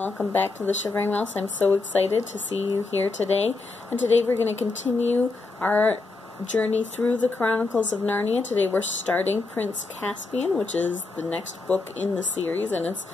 Welcome back to the Shivering Mouse. I'm so excited to see you here today. And today we're going to continue our journey through the Chronicles of Narnia. Today we're starting Prince Caspian, which is the next book in the series, and it's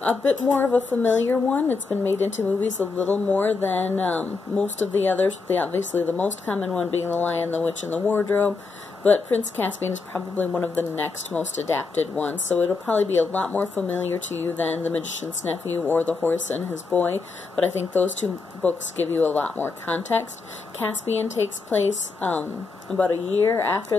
a bit more of a familiar one. It's been made into movies a little more than um, most of the others, the obviously the most common one being The Lion, the Witch, and the Wardrobe. But Prince Caspian is probably one of the next most adapted ones, so it'll probably be a lot more familiar to you than The Magician's Nephew or The Horse and His Boy, but I think those two books give you a lot more context. Caspian takes place um, about a year after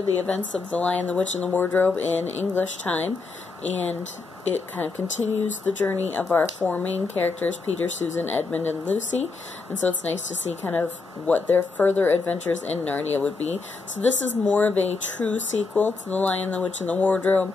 the events of The Lion, the Witch, and the Wardrobe in English time, and it kind of continues the journey of our four main characters Peter, Susan, Edmund, and Lucy. And so it's nice to see kind of what their further adventures in Narnia would be. So this is more of a true sequel to The Lion, the Witch, and the Wardrobe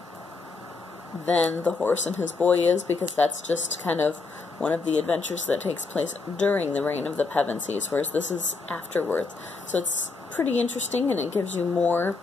than The Horse and His Boy is because that's just kind of one of the adventures that takes place during the reign of the Pevensies, whereas this is afterwards. So it's pretty interesting and it gives you more,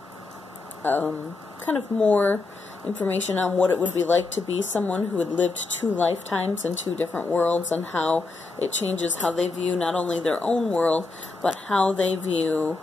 um, kind of more information on what it would be like to be someone who had lived two lifetimes in two different worlds and how it changes how they view not only their own world, but how they view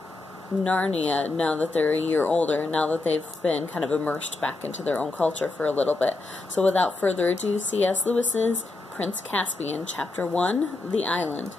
Narnia now that they're a year older, and now that they've been kind of immersed back into their own culture for a little bit. So without further ado, C.S. Lewis's Prince Caspian, Chapter 1, The Island.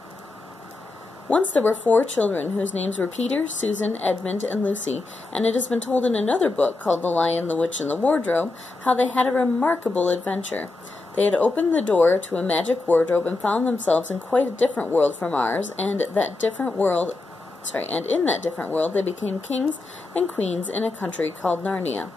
Once there were four children whose names were Peter, Susan, Edmund, and Lucy, and it has been told in another book called The Lion, the Witch, and the Wardrobe how they had a remarkable adventure. They had opened the door to a magic wardrobe and found themselves in quite a different world from ours, and that different world sorry, and in that different world they became kings and queens in a country called Narnia.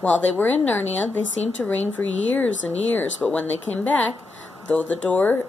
While they were in Narnia, they seemed to reign for years and years, but when they came back, though the door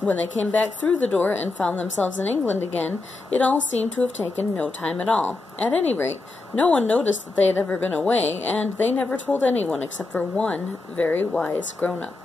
when they came back through the door and found themselves in England again, it all seemed to have taken no time at all. At any rate, no one noticed that they had ever been away, and they never told anyone except for one very wise grown up.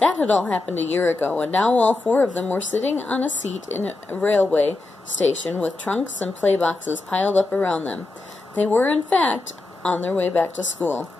That had all happened a year ago, and now all four of them were sitting on a seat in a railway station with trunks and play boxes piled up around them. They were, in fact, on their way back to school.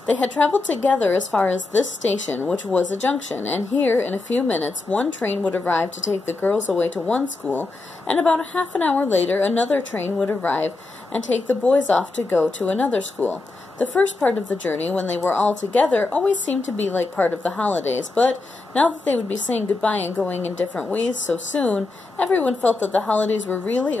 They had traveled together as far as this station, which was a junction, and here, in a few minutes, one train would arrive to take the girls away to one school, and about a half an hour later another train would arrive and take the boys off to go to another school. The first part of the journey, when they were all together, always seemed to be like part of the holidays, but now that they would be saying goodbye and going in different ways so soon, everyone felt that the holidays were really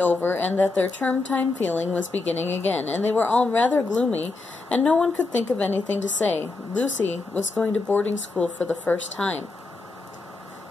over and that their term time feeling was beginning again, and they were all rather gloomy, and no one could think of anything to say. Lucy was going to boarding school for the first time.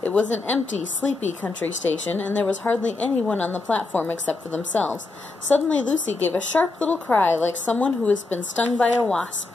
It was an empty, sleepy country station, and there was hardly anyone on the platform except for themselves. Suddenly Lucy gave a sharp little cry, like someone who has been stung by a wasp.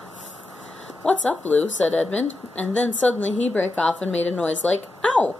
What's up, Lou? said Edmund, and then suddenly he broke off and made a noise like, Ow!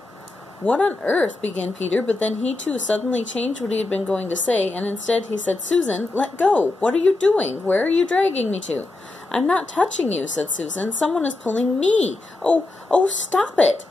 What on earth? began Peter, but then he too suddenly changed what he had been going to say, and instead he said, Susan, let go! What are you doing? Where are you dragging me to? I'm not touching you, said Susan. Someone is pulling me. Oh, oh, stop it!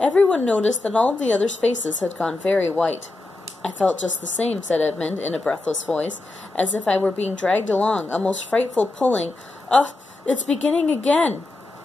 Everyone noticed that all of the others' faces had gone very white. I felt just the same, said Edmund in a breathless voice, as if I were being dragged along, a most frightful pulling. Ugh, it's beginning again.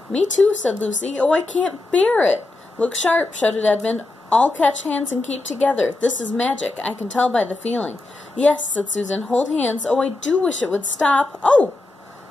Me too, said Lucy. Oh, I can't bear it. Look sharp, shouted Edmund. All catch hands and keep together. This is magic. I can tell by the feeling. Yes, said Susan. Hold hands. Oh, I do wish it would stop. Oh!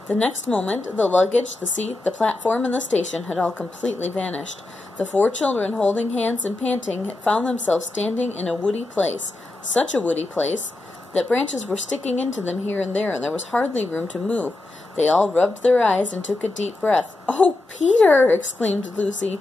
The next moment, the luggage, the seat, the platform, and the station had all completely vanished. The four children, holding hands and panting, found themselves standing in a woody place, such a woody place that branches were sticking into them here and there, and there was hardly room to move. They all rubbed their eyes and took a deep breath. Oh, Peter! exclaimed Lucy.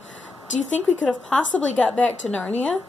Do you think we could have possibly got back to Narnia?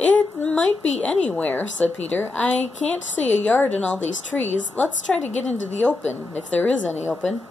It might be anywhere, said Peter. I can't see a yard in all these trees. Let's try to get into the open, if there is any open.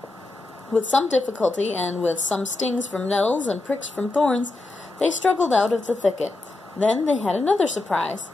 With some difficulty, and with some stings from nettles and pricks from thorns, they struggled out of the thicket. Then they had another surprise.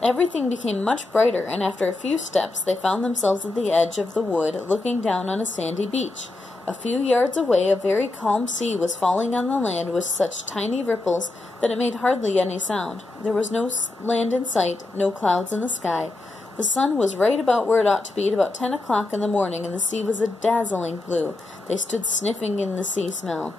Everything became much brighter, and after a few steps they found themselves at the edge of the wood, looking down on a sandy beach. A few yards away, a very calm sea was falling on the land with such tiny ripples that it made hardly any sound. There was no land in sight, no clouds in the sky. The sun was right about where it ought to be at about ten o'clock in the morning, and the sea was a dazzling blue. They stood sniffing in the sea smell.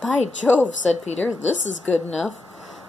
By Jove, said Peter, this is good enough.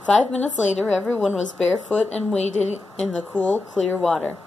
Five minutes later, everyone was barefoot and wading in the cool, clear water.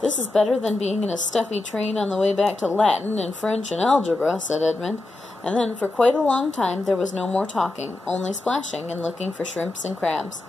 This is better than being in a stuffy train on the way back to Latin and French and algebra, said Edmund. And then, for quite a long time, there was no more talking, only splashing and looking for shrimps and crabs.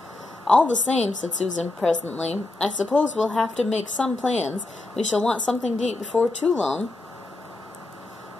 All the same, said Susan presently, I suppose we'll have to make some plans. We shall want something to eat before too long.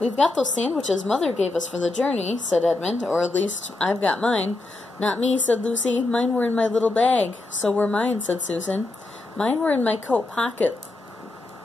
We've got those sandwiches Mother gave us for the journey, said Edmund, or at least I've got mine. Not me, said Lucy. Mine were in my little bag. So were mine, said Susan. Mine were in my coat pocket.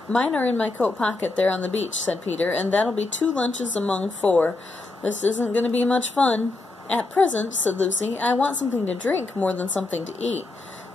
Mine are in my coat pocket there on the beach, said Peter, and that'll be two lunches among four. This isn't going to be much fun. At present, said Lucy, I want something to drink more than something to eat.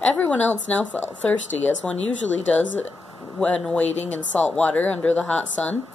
Everyone else now felt thirsty, as one usually does when wading in salt water under the hot sun.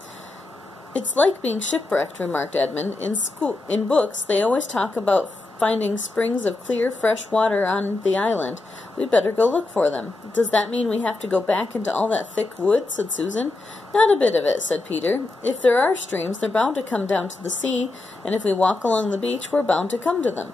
It's like being shipwrecked, remarked Edmund. In school, in books, they always talk about finding springs of clear, fresh water on the island. We'd better go look for them. Does that mean we have to go back into all that thick wood? said Susan. Not a bit of it, said Peter. If there are streams, they're bound to come down to the sea, and if we walk along the beach, we're bound to come to them.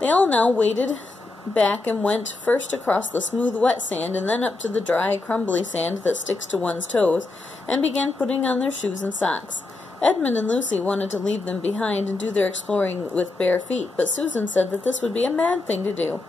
They all now waded back and went first across the smooth, wet sand, and then up to the dry, crumbly sand that sticks to one's toes, and began putting on their shoes and socks. Edmund and Lucy wanted to leave them behind and do their exploring with bare feet, but Susan said that this would be a mad thing to do.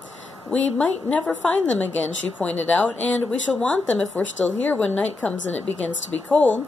We might never find them again, she pointed out, and we shall want them if we're still here when night comes and it begins to be cold.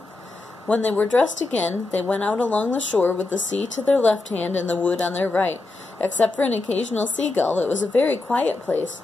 When they were dressed again, they went out along the shore with the sea to their left hand and the wood on their right. Except for an occasional seagull, it was a very quiet place.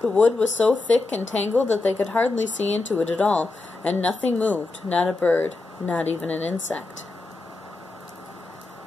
The wood was so thick and tangled that they could hardly see into it at all, and nothing moved, not a bird, not even an insect.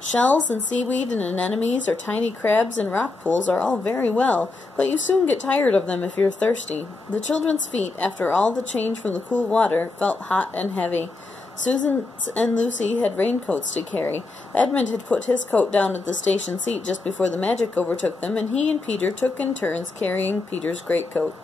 Shells and seaweed and anemones or tiny crabs and rock pools are all very well, but you soon get tired of them if you're thirsty. The children's feet, after all the change from the cool water, felt hot and heavy. Susan and Lucy had raincoats to carry. Edmund had put his coat down at the station seat just before the magic overtook them, and he and Peter took in turns carrying Peter's greatcoat.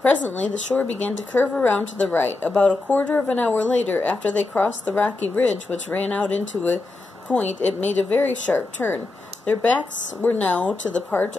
Presently the shore began to curve around to the right. About a quarter of an hour later, after they crossed the rocky ridge which ran out into a point, it made a very sharp turn. Their backs were now to the part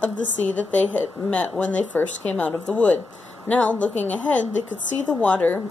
of the sea that they had met when they first came out of the wood. Now, looking ahead, they could see the water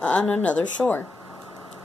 on another shore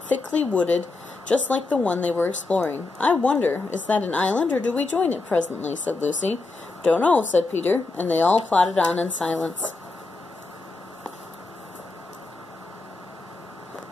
thickly wooded, just like the one they were exploring. I wonder, is that an island, or do we join it presently? said Lucy. Don't know, said Peter, and they all plodded on in silence.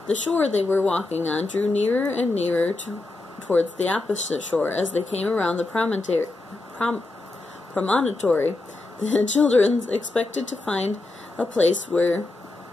The shore they were walking on drew nearer and nearer to, towards the opposite shore as they came around the promontory. Prom, promontory. The children expected to find a place where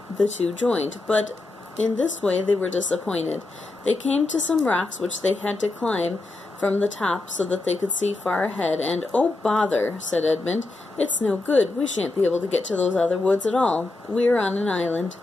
the two joined, but in this way they were disappointed. They came to some rocks which they had to climb from the top so that they could see far ahead, and oh bother, said Edmund, it's no good, we shan't be able to get to those other woods at all. We're on an island.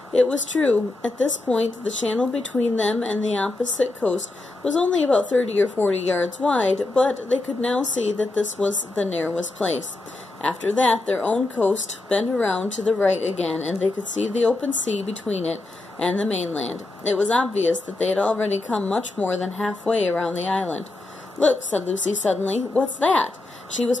It was true. At this point, the channel between them and the opposite coast was only about thirty or forty yards wide, but they could now see that this was the narrowest place. After that, their own coast bent around to the right again, and they could see the open sea between it and the mainland. It was obvious that they had already come much more than halfway around the island. Look, said Lucy suddenly, what's that? She was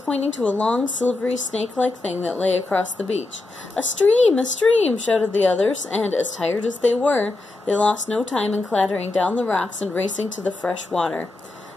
pointing to a long, silvery, snake-like thing that lay across the beach. A stream! A stream! shouted the others, and, as tired as they were, they lost no time in clattering down the rocks and racing to the fresh water.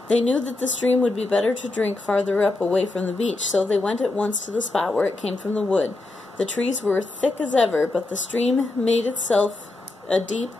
They knew that the stream would be better to drink farther up away from the beach, so they went at once to the spot where it came from the wood. The trees were thick as ever, but the stream made itself a deep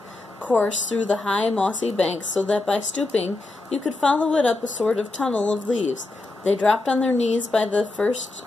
course through the high mossy banks so that by stooping you could follow it up a sort of tunnel of leaves. They dropped on their knees by the first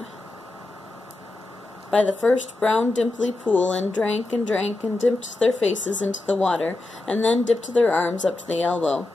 by the first brown dimply pool and drank and drank and dipped their faces into the water and then dipped their arms up to the elbow.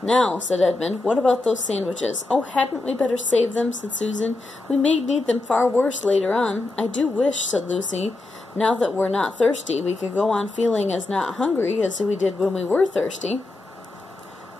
Now, said Edmund, what about those sandwiches? Oh, hadn't we better save them? said Susan. We may need them far worse later on. I do wish, said Lucy, now that we're not thirsty, we could go on feeling as not hungry as we did when we were thirsty.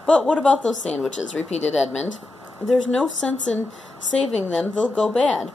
But what about those sandwiches? repeated Edmund. There's no sense in saving them, they'll go bad.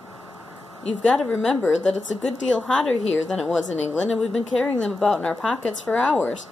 You've got to remember that it's a good deal hotter here than it was in England, and we've been carrying them about in our pockets for hours.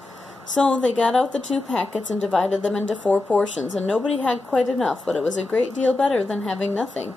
So they got out the two packets and divided them into four portions, and nobody had quite enough, but it was a great deal better than having nothing.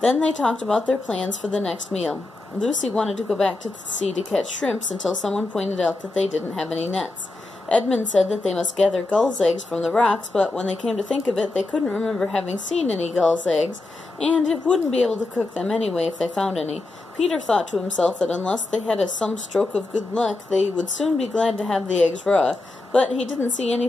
Then they talked about their plans for the next meal. Lucy wanted to go back to the sea to catch shrimps until someone pointed out that they didn't have any nets. Edmund said that they must gather gulls' eggs from the rocks, but when they came to think of it, they couldn't remember having seen any gulls' eggs, and it wouldn't be able to cook them anyway if they found any. Peter thought to himself that unless they had a some stroke of good luck, they would soon be glad to have the eggs raw, but he didn't see any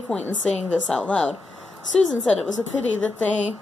point in saying this out loud. Susan said it was a pity that they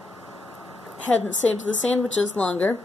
hadn't saved the sandwiches longer,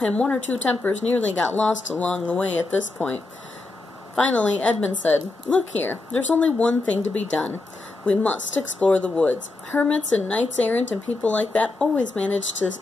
and one or two tempers nearly got lost along the way at this point. Finally, Edmund said, Look here, there's only one thing to be done. We must explore the woods. Hermits and knights errant and people like that always manage to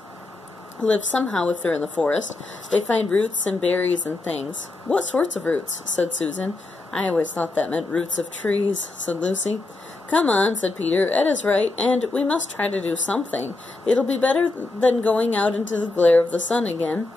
live somehow if they're in the forest. They find roots and berries and things. What sorts of roots? said Susan. I always thought that meant roots of trees, said Lucy. Come on, said Peter. Ed is right, and we must try to do something. It'll be better than going out into the glare of the sun again.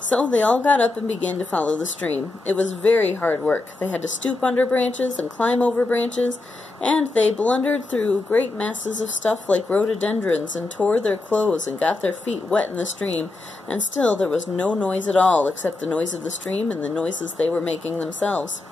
So they all got up and began to follow the stream. It was very hard work. They had to stoop under branches and climb over branches, and they blundered through great masses of stuff like rhododendrons and tore their clothes and got their feet wet in the stream, and still there was no noise at all except the noise of the stream and the noises they were making themselves.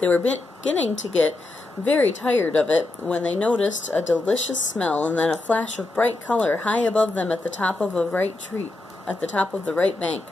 They were beginning to get very tired of it when they noticed a delicious smell and then a flash of bright color high above them at the top of a right tree at the top of the right bank.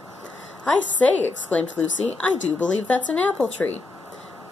I say, exclaimed Lucy, I do believe that's an apple tree.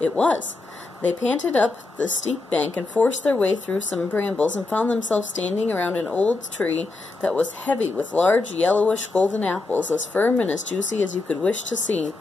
It was. They panted up the steep bank and forced their way through some brambles and found themselves standing around an old tree that was heavy with large yellowish golden apples, as firm and as juicy as you could wish to see.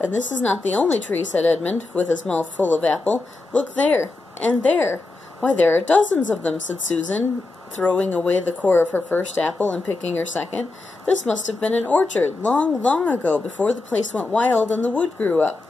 And this is not the only tree, said Edmund, with his mouth full of apple. Look there, and there. Why, there are dozens of them, said Susan, throwing away the core of her first apple and picking her second. This must have been an orchard, long, long ago, before the place went wild and the wood grew up.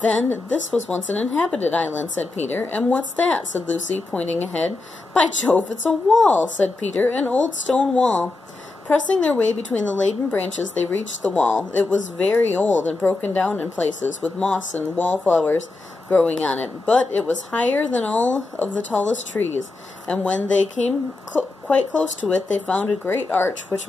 Then this was once an inhabited island, said Peter. And what's that? said Lucy, pointing ahead. By Jove, it's a wall, said Peter, an old stone wall. Pressing their way between the laden branches, they reached the wall. It was very old and broken down in places, with moss and wallflowers growing on it, but it was higher than all of the tallest trees, and when they came cl quite close to it, they found a great arch which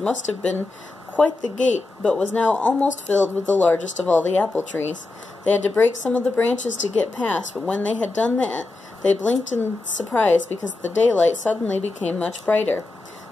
must have been quite the gate, but was now almost filled with the largest of all the apple trees. They had to break some of the branches to get past, but when they had done that, they blinked in surprise because the daylight suddenly became much brighter.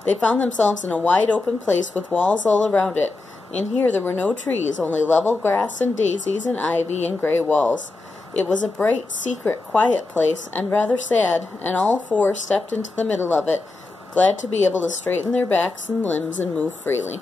They found themselves in a wide open place with walls all around it. In here there were no trees, only level grass and daisies and ivy and gray walls. It was a bright, secret, quiet place, and rather sad, and all four stepped into the middle of it, glad to be able to straighten their backs and limbs and move freely.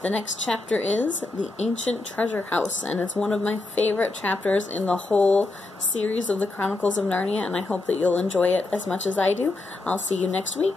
The next chapter is The Ancient Treasure House, and it's one of my favorite chapters in the whole series of the Chronicles of Narnia, and I hope that you'll enjoy it as much as I do. I'll see you next week.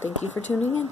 Thank you for tuning in.